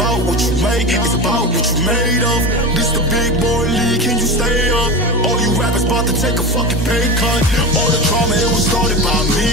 about what you make, it's about what you made of. This the big boy league, can you stay up? All you rappers about to take a fucking pay cut. All the drama, it was started by me.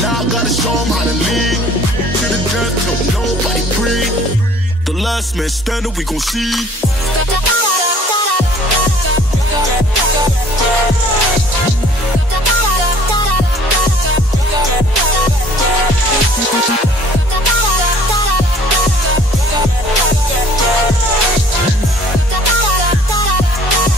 Now I gotta show 'em how to lead. To the death, till nobody breathe. The last man standing, we gon' see.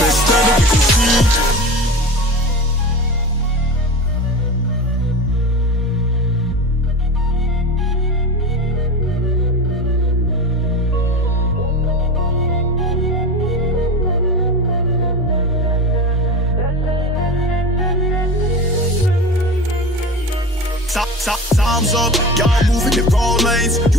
Man standing, we gon' see.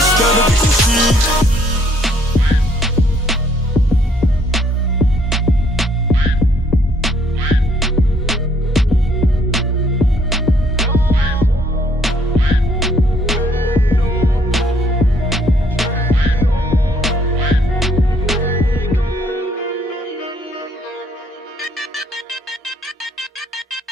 Last man standing,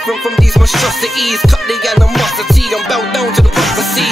different from these monstrosities. Cut the animosity, I'm bowed down to the prophecy.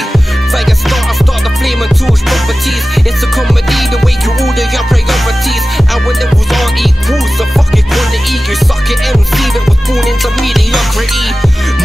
Fire start, I start the flame and tools properties. It's a comedy, the way you order your priorities. Our levels aren't equal, so fuck equality. You suck at MC that was born into mediocrity.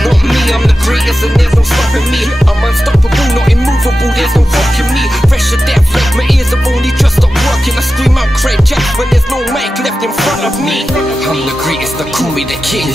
Not me, I'm the greatest and there's no stopping me. I'm unstoppable, not immovable, there's no rocking me. Fresh to death, like my ears have only just stopped working. I scream out Craig Jack when there's no mic left in front of me. I'm the greatest, now call me the king.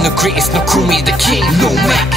I'm the greatest, now call me the king. No Mac.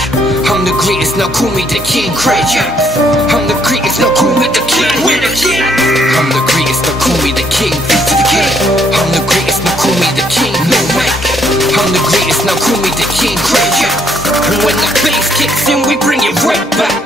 I'm the greatest, now call me the king. Craig I'm the greatest, now call me the king. We're the king. I'm the greatest, now call me the king. Feet to the king. I'm the greatest, now call me the king. No Mac. I'm the greatest, now call me the king. Craig And when the bass kicks in, we bring it right back.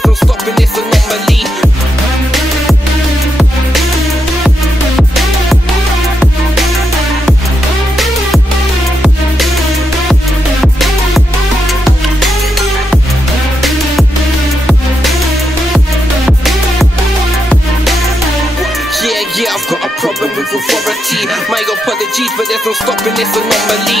Apologies, but there's no stopping this anomaly.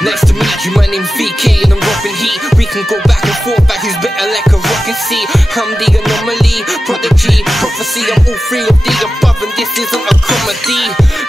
Nice to meet you, my name's VK and I'm Robin Heat. We can go back and forth, back who's better like a rock and see. I'm the anomaly, prodigy, prophecy. I'm all three of the above, and this isn't a comedy.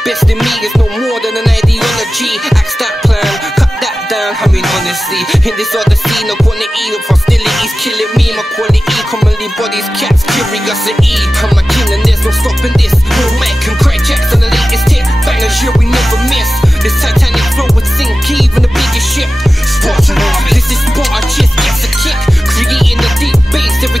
Best in me is no more than an ideology. Axe that plan, cut that down. I mean, honestly, in this other scene, no quantity of hostilities killing me. My quality, commonly bodies, cats, curiosity. I'm a king, and there's no stopping this. No man can cry jacks on the latest hit. Bangers, yeah, we never miss. This Titanic flow would sink even the biggest ship. Spartan army, this is Sparta, just gets a kick. Creating the deep bass every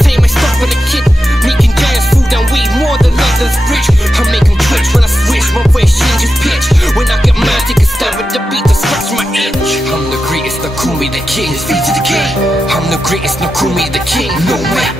time I stop with a kid. Making giants fall down way more than London's bridge. I make them twitch when I switch, my voice changes pitch. When I get mad, take a stab at the beat to scratch my itch. I'm the greatest, me the king. Feet to the king. I'm the greatest, me the king. No Mac.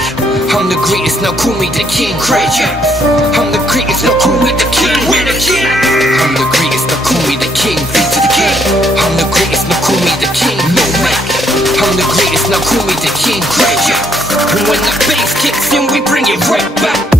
I'm the greatest, me the king. Craig I'm the greatest, me the king. I'm the greatest, now call me the king. Craig And when the bass kicks in, we bring it right back.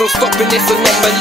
No stopping this anomaly.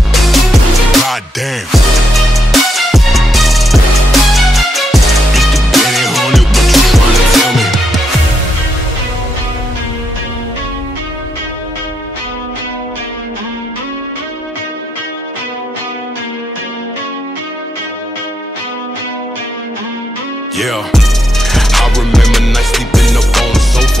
Yeah, I remember nights sleeping up on the sofa.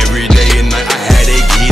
Every day and night I had to get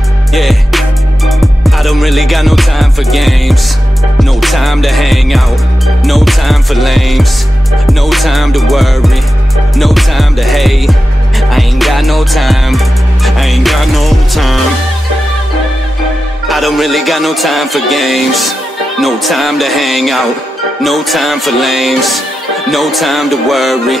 got no time for games. No time to hang out. No time for lames. No time to worry.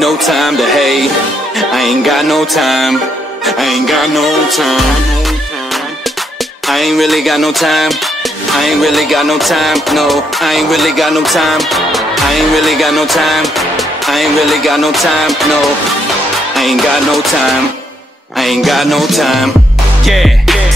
No time to hate. I ain't got no time. I ain't got no time. I ain't really got no time. I ain't really got no time. No, I ain't really got no time. I ain't really got no time. I ain't really got no time. No, I ain't got no time. I ain't got no time. Yeah.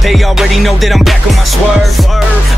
They already know that I'm back on my swerve.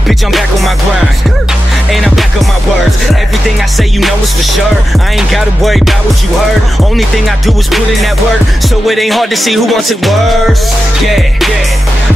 Bitch, I'm back on my grind. And I'm back on my words. Everything I say, you know it's for sure. I ain't gotta worry about what you heard. Only thing I do is put in that work. So it ain't hard to see who wants it worse. Yeah, yeah.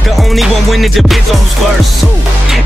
The only one winning depends on who's first.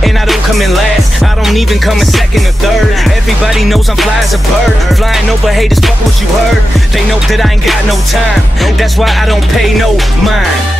And I don't come in last, I don't even come in second or third. Everybody knows I'm fly as a bird. Flying over haters, fuck what you heard. They know that I ain't got no time. That's why I don't pay no mind.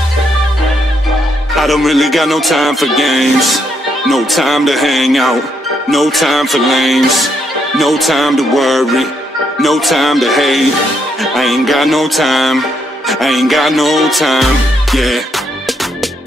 I don't really got no time for games. No time to hang out. No time for lames. No time to worry. No time to hate. I ain't got no time. I ain't got no time. Yeah.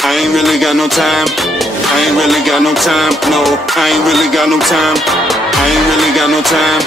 I ain't really got no time. I ain't really got no time. No, I ain't really got no time. I ain't really got no time.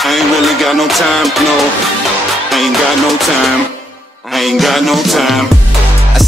I ain't really got no time. No, I ain't got no time. I ain't got no time.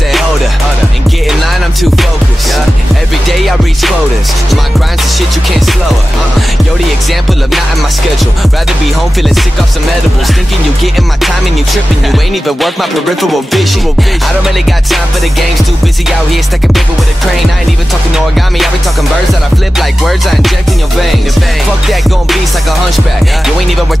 Hold up, and get in line, I'm too focused. Every day I reach quotas. My grind's the shit you can't slow it. Uh-uh. Yo, the example of not in my schedule. Rather be home feeling sick off some edibles. Thinking you getting my time and you tripping. You ain't even worth my peripheral vision. I don't really got time for the games. Too busy out here stacking paper with a crane. I ain't even talking origami. I be talking birds that I flip like words I inject in your veins. Fuck that, going beast like a hunchback. You ain't even worth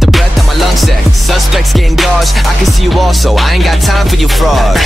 the breath on my lung sack. Suspects getting dodged. I can see you also. I ain't got time for you frauds.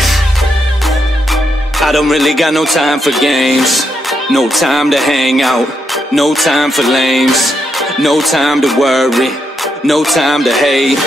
I don't really got no time for games. No time to hang out. No time for lames. No time to worry. No time to hate.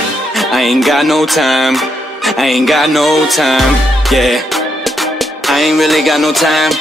I ain't got no time. I ain't got no time. Yeah. I ain't really got no time.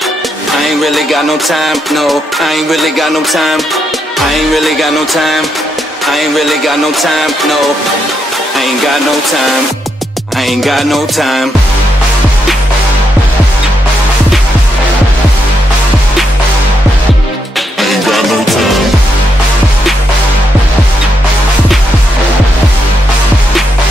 I ain't really got no time. No, I ain't really got no time. I ain't really got no time. I ain't really got no time. No, I ain't got no time. I ain't got no time.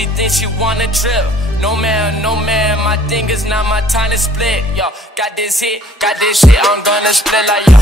She thinks she wanna trip. No man, no man, my thing is not my time to split. Yo, got this hit, got this shit, I'm gonna split like yo.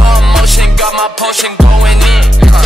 No emotion, got my potion going in, uh,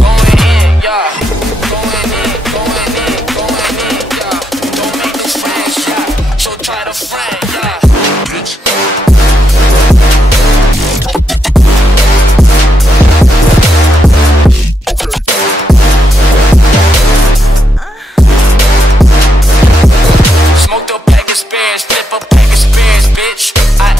going in, yeah, going in,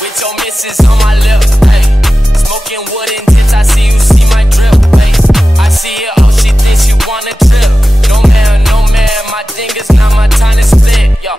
With your missus on my lips, hey. Smoking wooden tips, I see you see my drip, hey. I see it, oh, she thinks she wanna trip. No man, no man, my thing is not my time to split, yo.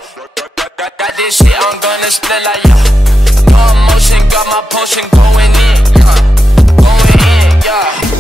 Got, got this shit, I'm gonna split like, yo. No emotion, got my potion going in, yeah. Going in, yeah.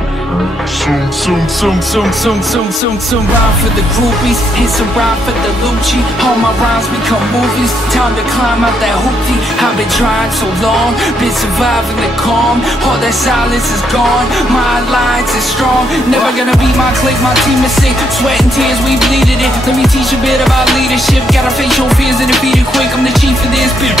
Zoom, zoom, zoom, zoom, zoom. Rhyme for the groupies, hits a rhyme for the Lucci. All my rhymes become movies. Time to climb out that hoopty. I've been trying so long, been surviving the calm. All that silence is gone. My alliance is strong. Never gonna beat my clique, my team is sick. Sweat and tears, we bleeded it. Let me teach you a bit about leadership. Gotta face your fears and defeat it quick. I'm the chief of this, bitch.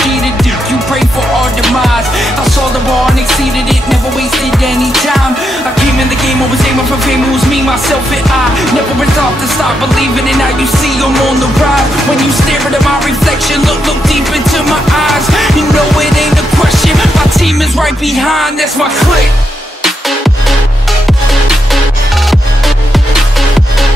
You pray for our demise. I saw the bar and exceeded it. Never wasted any time. I came in the game, I was aiming for fame. It was me, myself, and I. Never resolved to stop believing, and now you see I'm on the rise. When you stare at my reflection, look, look deep into my eyes. You know it ain't a question. My team is right behind. That's my clique.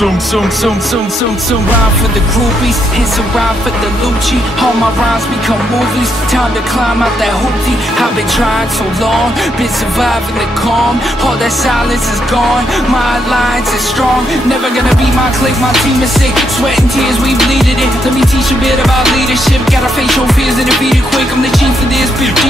Zoom, zoom, zoom, zoom, zoom, zoom. Rhyme for the groupies, hits a rhyme for the Lucci. All my rhymes become movies. Time to climb out that hoopty. I've been trying so long, been surviving the calm. All that silence is gone. My alliance is strong. Never gonna beat my clique, my team is sick. Sweat and tears, we bleeded it. Let me teach a bit about leadership. Gotta face your fears and defeat it quick. I'm the chief of this, bitch.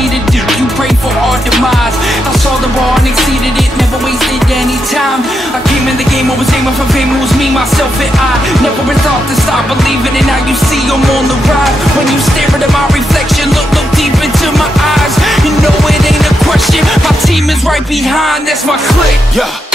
You pray for our demise. I saw the bar and exceeded it. Never wasted any time. I came in the game, I was aiming for fame it was me, myself, and I. Never thought to stop believing And now you see I'm on the rise. When you stare at my reflection Look, look deep into my eyes. You know it ain't a question. My team is right behind, that's my clique. Yeah.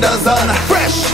the dozen. Fresh,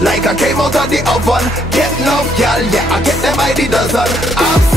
like I came out of the oven. Get love, gal, yeah, I get them by the dozen. I'm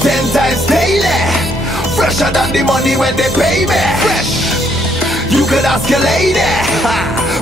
ten times daily. Fresher than the money when they pay me. Fresh. You could ask a lady,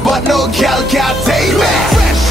but no girl can take me. Fresh.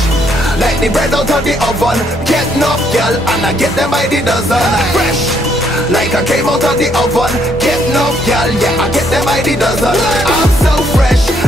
Like the bread out of the oven. Get enough girl and I get them by the dozen. Fresh. Like I came out of the oven Get no girl, yeah, I get them by the dozen I'm so fresh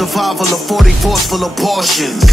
Survival of 44s full of portions.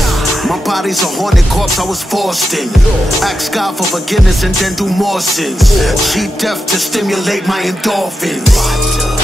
My body's a haunted corpse I was forced in. Ask God for forgiveness and then do more sins. Cheat death to stimulate my endorphins.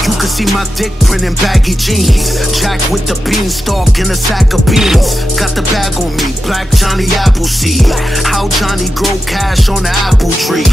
You can see my dick print in baggy jeans. Jack with the beanstalk in a sack of beans. Got the bag on me, black Johnny Appleseed. How Johnny grow cash on the apple tree.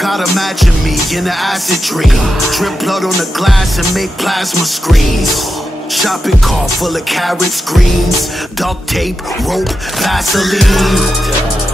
God imagine me in an acid dream. Drip blood on the glass and make plasma screens. Shopping cart full of carrots, greens, duct tape, rope, Vaseline.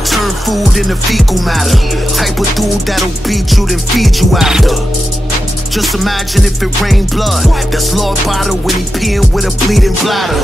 Turn food into fecal matter. Type of dude that'll beat you then feed you after. Just imagine if it rained blood. That's Lord Bottle when he peeing with a bleeding bladder.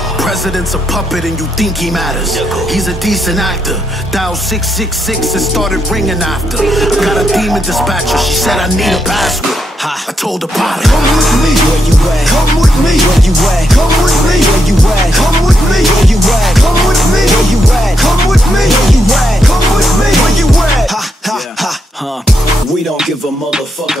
President's a puppet and you think he matters. He's a decent actor. Dial 666 and started ringing after. I got a demon dispatcher. She said I need a password. I told her Potter. Come with me. Where you at? Come with me. Where you at? Come with me. Where you at? Come with me. Where you at? Come with me. Where you at? Come with me. Where you at? Come with me. Where you at? Ha ha ha. Huh? We don't give a motherfucker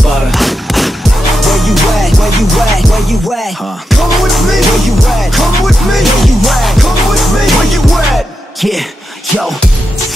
about it. Where you at? Where you at? Where you at? Huh? Come with me. Where you at? Come with me. Where you at? Come with me. Where you at? Yeah, yo.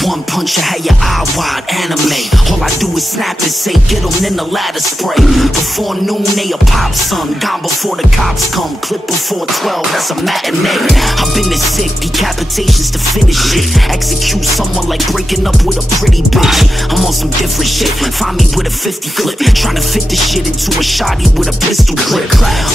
One punch, I had your eye wide anime. All I do is snap and say, get 'em in the ladder spray. Before noon, they a pop son. Gone before the cops come. Clip before 12, that's a matinee. I've been this sick, decapitations to finish it. Execute someone like breaking up with a pretty bitch. I'm on some different shit. Find me with a 50 clip. Trying to fit this shit into a shotty with a pistol clip.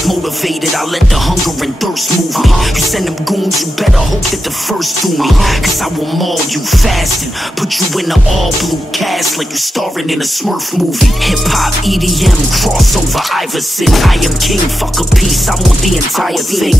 Motivated, I let the hunger and thirst move me. You send them goons, you better hope that the first do me. Cause I will maul you fast and put you in an all blue cast like you starring in a Smurf movie. Hip hop, EDM, crossover, Iverson. I am king, fuck a piece, I want the entire thing.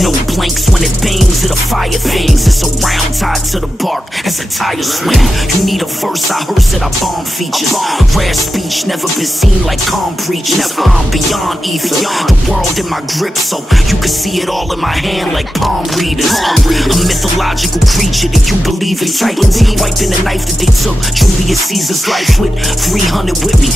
No blanks when it bangs, it a fire things. It's a round tied to the bark as a tire swing. You need a verse, I hearse it, I bomb features. Rare speech, never been seen like calm preachers. I'm beyond ether, the world in my grip, so you can see it all in my hand like palm readers. A mythological creature that you believe in titans. Wiping the knife that they took Julius Caesar's life with 300 with me.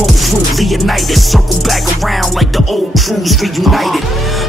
Roll through Leonidas, circle back around like the old crews reunited.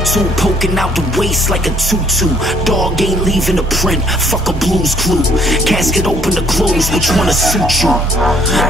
Two poking out the waist like a tutu. Dog ain't leaving a print, fuck a Blue's Clue. Casket open to close, which one to suit you?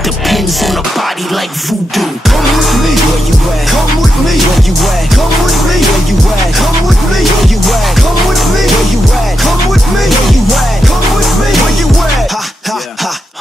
Depends on the body like voodoo. Come with me. Where you at? Come with me. Where you at? Come with me. Where you at? Come with me. Where you at? Come with me. Where you at? Come with me. Where you at?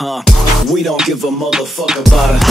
Huh? We don't give a motherfucker about it.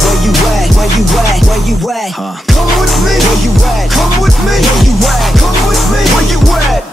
Where you at? Where you at? Where you at? Huh? Come with me. Where you at? Come with me. Where you at? Come with me. Where you at?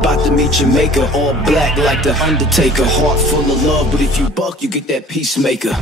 About to meet your maker, all black like the Undertaker. Heart full of love, but if you buck, you get that peacemaker.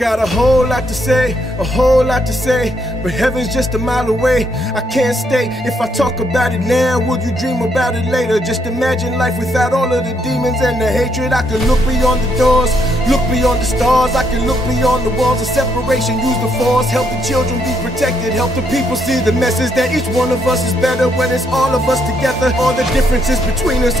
Got a whole lot to say, a whole lot to say, but heaven's just a mile away. I can't stay. If I talk about it now, would you dream about it later? Just imagine life without all of the demons and the hatred. I can look beyond the doors, look beyond the stars. I can look beyond the walls of separation. Use the force, help the children be protected, help the people see the message that each one of us is better when it's all of us together. All the differences between us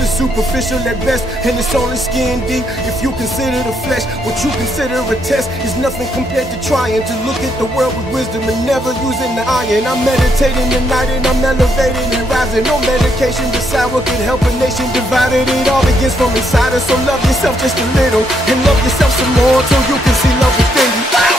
is superficial at best, and it's only skin deep. If you consider the flesh what you consider a test, is nothing compared to trying to look at the world with wisdom and never using the iron. I'm meditating at night and I'm elevating and rising. No medication decide what could help a nation divided. It all begins from inside us, so love yourself just a little and love yourself some more till you can see love within you.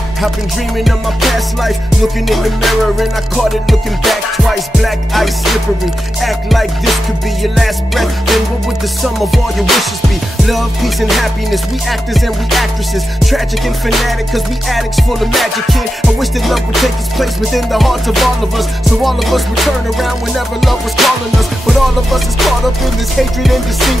I've been dreaming of my past life, looking in the mirror, and I caught it looking back twice. Black ice slippery, act like this could be your last breath. Then what would the sum of all your wishes be? Love, peace, and happiness. We actors and we actresses, tragic and fanatic, cause we addicts full of magic. Kid, I wish that love would take its place within the hearts of all of us, so all of us would turn around whenever love was calling us. But all of us is caught up in this hatred and deceit.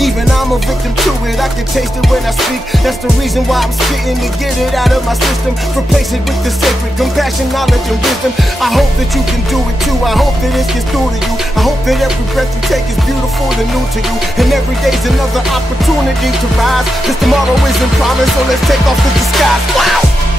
Even I'm a victim to it. I can taste it when I speak. That's the reason why I'm spitting to get it out of my system. Replace it with the sacred compassion, knowledge, and wisdom. I hope that you can do it too. I hope that this gets through to you. I hope that every breath you take is beautiful and new to you. And every day's another opportunity to rise. Cause tomorrow isn't promised, so let's take off the disguise. Wow!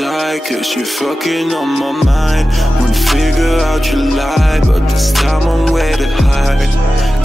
Cause you're fucking on my mind. Won't figure out your lie, but this time I'm way to hide.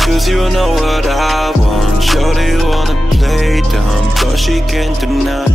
Cause you know what I want. Shorty wanna play dumb, but she can't deny.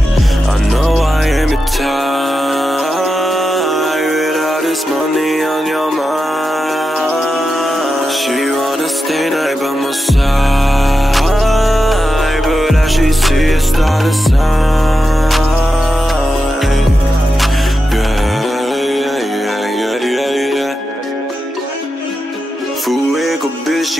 I know I am your type. Without this money on your mind. She wanna stay night by my side. But as she see a star to sign.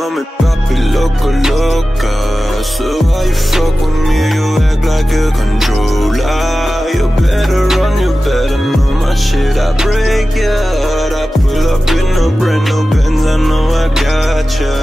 Call me papi loco, loca. So why you fuck with me? You act like a controller. You better run, backyard. I break your heart, I pull up in a brand new Benz, I know I got ya.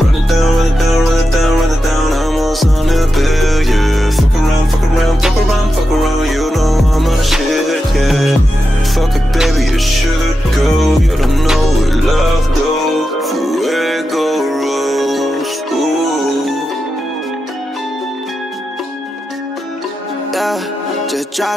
Run it down, run it down, run it down, run it down. I'm on something bill, yeah. Fuck around, fuck around, fuck around, fuck around. You know I'm on shit, yeah. Fuck it, baby, you should go.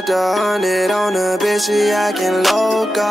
Dropped a hundred on the bitch, she acting local.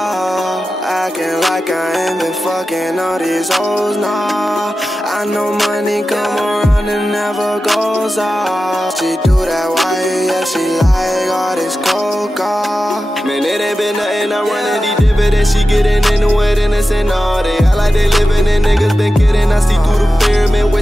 Acting like I ain't been fucking all these hoes, nah. I know money come around and never goes off. She do that white, yeah, she like all this coca. Man, it ain't been nothing, I'm running these dividends. She getting into it and it's in all day. I like they living and niggas been kidding. I see through the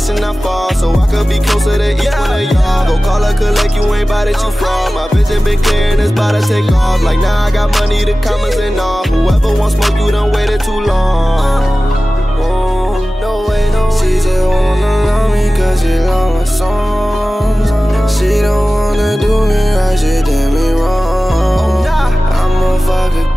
pyramid, wishing I fall. So I could be closer to each one of y'all. Go call her, collect you ain't by that you fraud. My vision been clear and it's about to take off. Like now I got money, the commas and all. Whoever wants smoke, you done waited too long. Uh. Oh, no way, no way. She just wanna love me cause she love my songs. She don't wanna do me right, she did me wrong. Oh, I'ma fuck her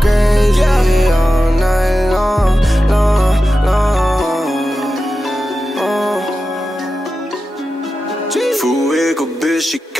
crazy all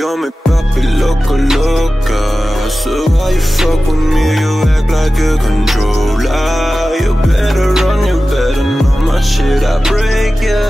call me papi loco, loca. So why you fuck with me, you act like a controller. You better run, you better know my shit. I break ya,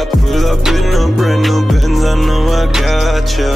I pull up in a brand new Benz, I know I got ya.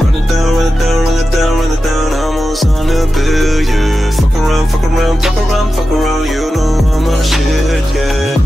Run it down, run it down, run it down, run it down. I'm on on the bill, yeah. Fuck around, fuck around, fuck around, fuck around. You know I'm a shit, yeah.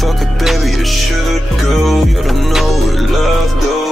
Fuck it, baby, you should go. You don't know what love though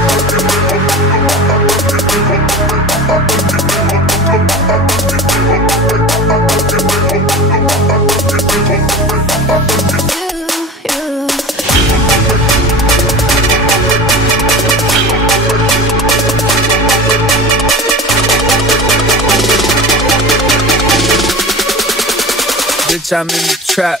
trap.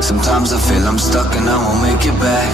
Sometimes I feel I'm stuck and I won't make it back.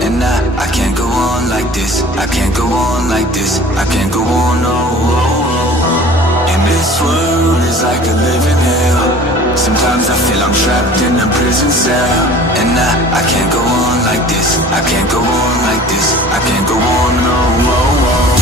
And I, I can't go on like this. I can't go on like this. I can't go on, no. Oh, oh. And this world is like a living hell. Sometimes I feel I'm trapped in a prison cell. And I, I can't go on like this. I can't go on like this. I can't go on, no. Oh, oh.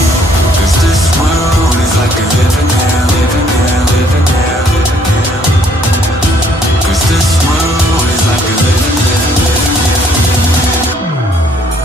Cause this world is like a living hell, living hell, living hell, living hell. Cause this world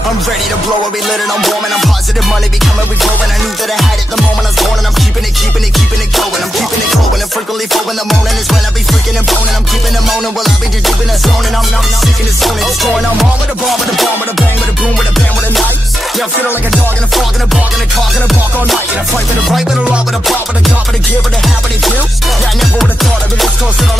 I'm ready to blow it, we lit it, I'm warm and I'm positive money be coming, we growing. I knew that I had it the moment I was born and I'm keeping it, keeping it, keeping it going. I'm keeping it glowing and frequently flowing. The morning is when I be freaking and boning. I'm keeping it moaning while I be just deep in the zone and I'm, sick in the zone and destroying. I'm on with a bomb, with a bomb, with a bang, with a boom, with a bam, with a knife. Yeah, I'm feeling like a dog in a fog, in a bog, in a cock, in a bark all night. And I fight with a right, with a law, with a pop, with a cop, with a gear, with a hat, with a kill. Yeah, I never would have thought I'd be this close, sitting all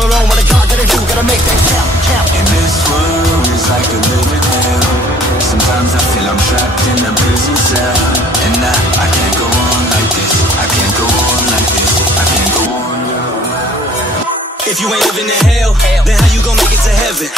alone. What I got, gotta do, gotta make that count, count. And this world is like a living hell. Sometimes I feel I'm trapped in a prison cell. And I, I can't go on like this. I can't go on like this. I can't go on. If you ain't living in hell, then how you gon' make it to heaven?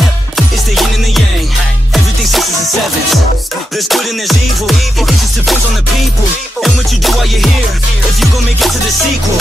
It's the yin and the yang. Everything sixes and sevens. There's good and there's evil. It just depends on the people and what you do while you're here. If you gon' make it to the sequel,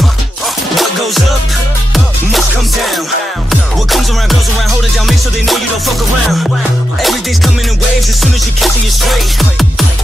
what goes up must come down. What comes around goes around. Hold it down, make sure they know you don't fuck around. Everything's coming in waves. As soon as you catch it, you're straight.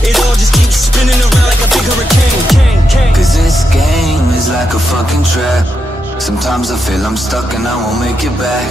It all just keeps spinning around like a big hurricane. Cause this game is like a fucking trap. Sometimes I feel I'm stuck and I won't make it back.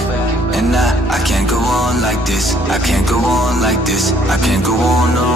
And I, I can't go on like this. I can't go on like this. I can't go on, no.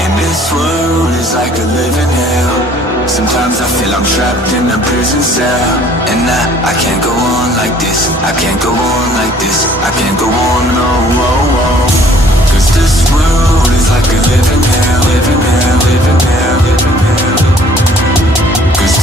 And this world is like a living hell. Sometimes I feel I'm trapped in a prison cell. And I, I can't go on like this. I can't go on like this. I can't go on, no. Cause this world is like a living hell, living hell, living hell, living hell.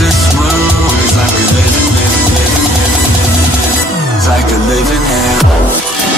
This world is like a living, living, living, living, living, living. It's like a living hell.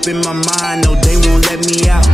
Up in my mind, no, they won't let me out.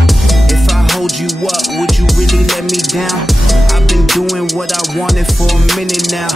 If I hold you up, would you really let me down? I've been doing what I wanted for a minute now.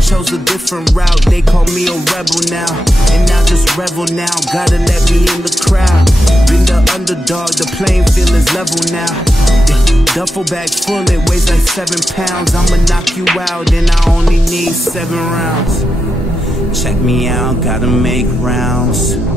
Chose a different route, they call me a rebel now. And I just revel now, gotta let me in the crowd. Been the underdog, the playing field is level now. Duffel bag full, it weighs like seven pounds. I'ma knock you out, and I only need seven rounds. Check me out, gotta make rounds.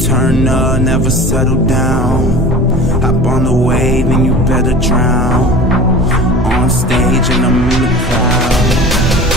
Turn up, never settle down. Hop on the wave and you better drown. On stage and I'm in the crowd.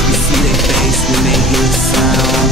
You see their face when they hear the sound.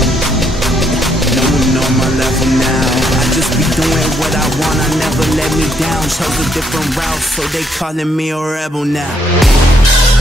No one on my level now. I just be doing what I want, I never let me down. Chose a different route, so they calling me a rebel now.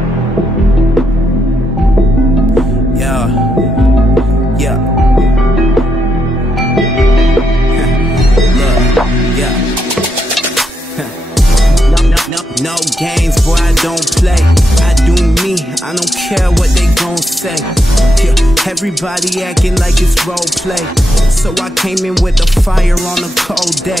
Everybody acting like it's role play. So I came in with the fire on a cold day.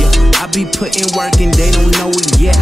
Yeah, I be putting work and they don't know it yet.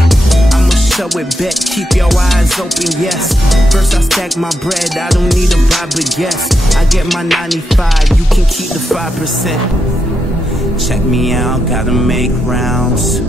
I'ma show it bet, keep your eyes open, yes. First I stack my bread, I don't need a bribe, but yes. I get my 95, you can keep the 5%. Check me out, gotta make rounds.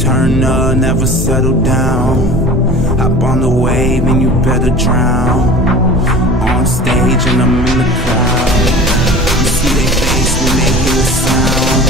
Turn up, never settle down. Hop on the wave and you better drown. Stage and I'm in the crowd. You see they face when they hear the sound.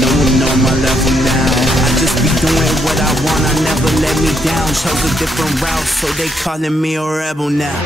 No one know my level now. I just be doing what I want, I never let me down. Chose a different route, so they calling me a rebel now.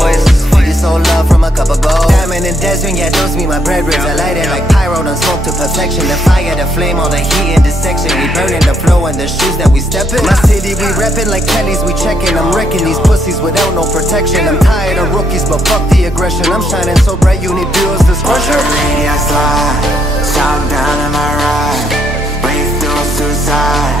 In and Desmond, yeah, those be my breadwins. I light it like pyro, done smoke to perfection. The fire, the flame, all the heat in this section. We burning the flow and the shoes that we step in. My city, we reppin' like Kelly's, we checkin'. I'm wrecking these pussies without no protection. I'm tired of rookies, but fuck the aggression. I'm shining so bright, you need viewers discretion. Lady, I slide, chop down in my ride. Breathe through suicide,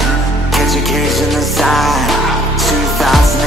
education aside. 2005,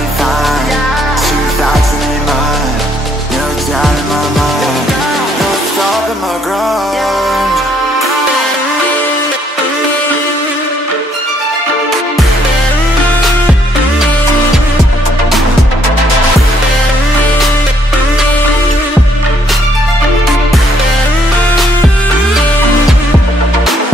2005. my grind.